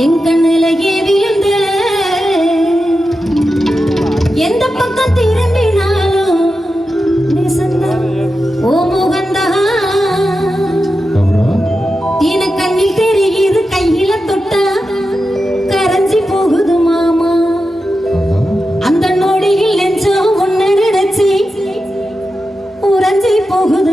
என் கண்ணிலேயே விழுந்த எந்த பக்கம் திரு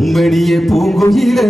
பொங்கடிய பூங்குயிலே.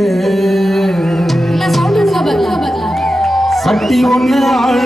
சட்டி ஒன்று ஆள்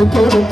to go